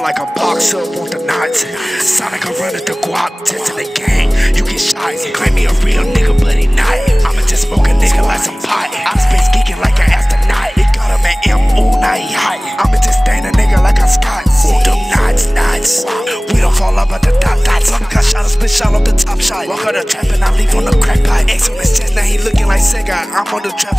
box up, want the knots. Sonic, I run at the guap, testing the gang. You get shot, claim me a real nigga, but he not. I'ma just smoke a nigga like some pot. I'm space geeking like an astronaut. It got him at M, ooh, now he hot. I'ma just stain a nigga like a Scott. Want them knots, knots. We don't fall up at the dot dots. Some got shot, a split shot off the top shot. Walk out the trap and I leave on the crack pipe. X on his chest, now he looking like Sega. I'm on the trap,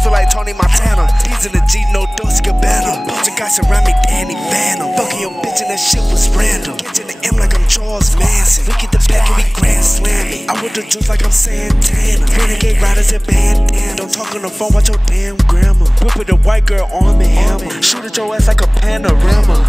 feel like Tony Montana. He's in the G, no Dolce Gabbana. Bunch of guys around me, Danny Phantom. Fucking your bitch and that shit was random. Catching the M like I'm Charles Manson. We get the back and we grand slamming. I with the juice like I'm Santana. Renegade riders and bandana. Don't talk on the phone, watch your damn grandma. Whip with a white girl on and hammer. Shoot at your ass like a panorama.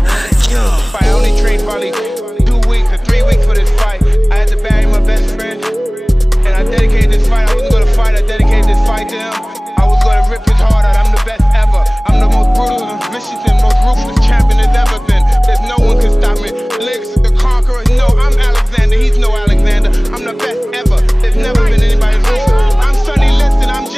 Yeah. I only trained probably two weeks or three weeks for this fight. I had to bury my best friend, and I dedicated this fight. I wasn't gonna fight. I dedicated this fight to him.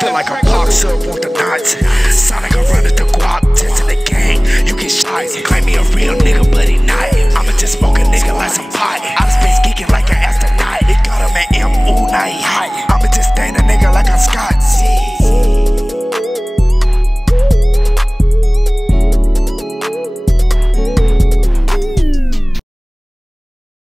Feel like a boxer, want the knots. Sonic, I run at the